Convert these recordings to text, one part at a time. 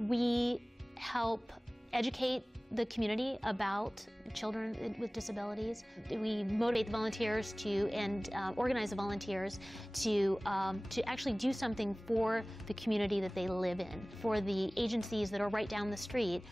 We help educate the community about children with disabilities. We motivate the volunteers to and uh, organize the volunteers to um, to actually do something for the community that they live in. For the agencies that are right down the street,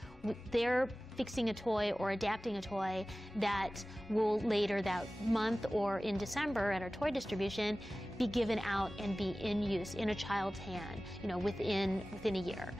they're fixing a toy or adapting a toy that will later that month or in December at our toy distribution be given out and be in use in a child's hand, you know, within within a year.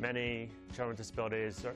Many children with disabilities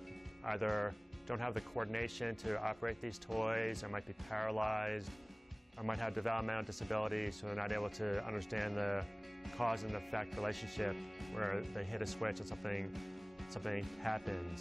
either don't have the coordination to operate these toys or might be paralyzed or might have developmental disabilities so they're not able to understand the cause and effect relationship where they hit a switch and something, something happens.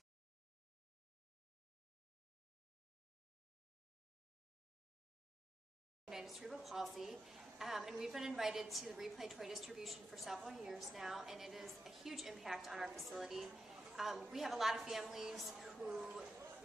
United Cerebral Palsy, um, and we've been invited to the Replay Toy Distribution for several years now, and it is a huge impact on our facility. Um, we have a lot of families who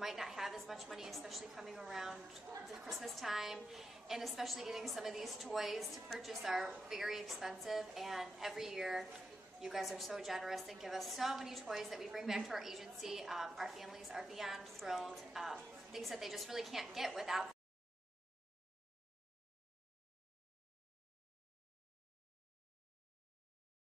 might not have as much money, especially coming around the Christmas time, and especially getting some of these toys to purchase are very expensive, and every year you guys are so generous and give us so many toys that we bring back to our agency. Um, our families are beyond thrilled. Um, things that they just really can't get without